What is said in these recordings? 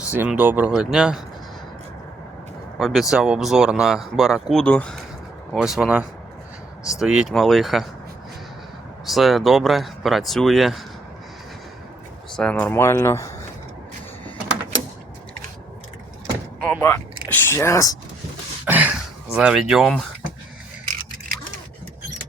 Всім доброго дня. Обіцяв обзор на баракуду. Ось вона стоїть малиха. Все добре, працює. Все нормально. Оба, сейчас заведем.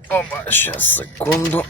Оба, сейчас, секунду.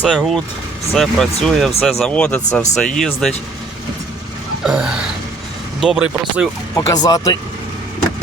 Все гуд, все працює, все заводиться, все їздить. Добрий просив показати,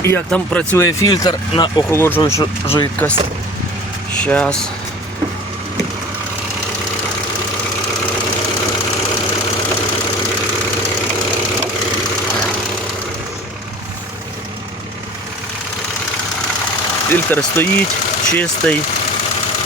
як там працює фільтр на охолоджуючу жидкость. Щас. Фільтр стоїть, чистий,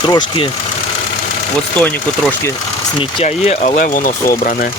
трошки в отстойнику трошки сміття є, але воно собране.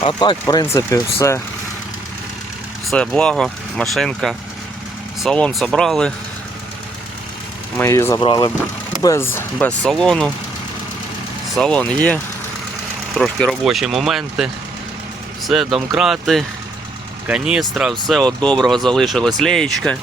А так, в принципі, все, все благо, машинка. Салон собрали. Ми її забрали без, без салону. Салон є, трошки робочі моменти. Все домкрати, каністра, все от доброго залишилась леєчка.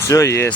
Все є.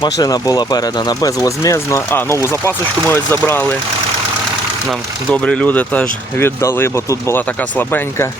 Машина була передана безвозмездно. А, нову запасочку ми ось забрали. Нам добрі люди теж віддали, бо тут була така слабенька,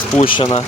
спущена.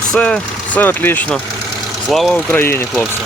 Все, все отлично. Слава Україні, хлопці.